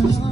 tonight.